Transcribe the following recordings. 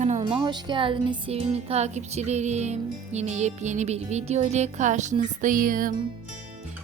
Kanalıma hoş geldiniz sevimli takipçilerim. Yine yepyeni bir video ile karşınızdayım.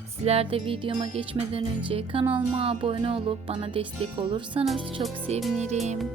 Sizler de videoma geçmeden önce kanalıma abone olup bana destek olursanız çok sevinirim.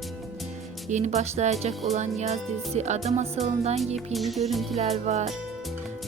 Yeni başlayacak olan yaz dizisi Ada Masalı'ndan yepyeni görüntüler var.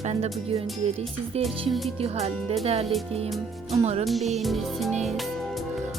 Ben de bu görüntüleri sizler için video halinde derledim. Umarım beğenirsiniz.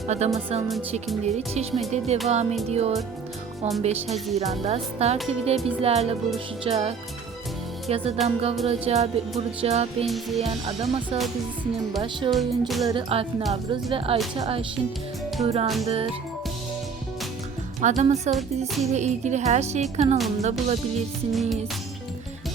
Ada Masalı'nın çekimleri Çeşme'de devam ediyor. 15 Haziran'da Star TV'de bizlerle buluşacak. Yaza damga vuracağı, vuracağı benzeyen Ada Masalı dizisinin başrol oyuncuları Alp Navruz ve Ayça Ayşin Turan'dır. Ada Masalı dizisiyle ilgili her şeyi kanalımda bulabilirsiniz.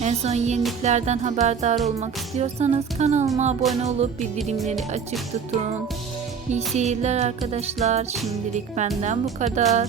En son yeniliklerden haberdar olmak istiyorsanız kanalıma abone olup bildirimleri açık tutun. İyi seyirler arkadaşlar. Şimdilik benden bu kadar.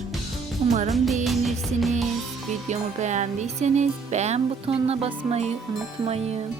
Umarım beğenirsiniz. Videomu beğendiyseniz beğen butonuna basmayı unutmayın.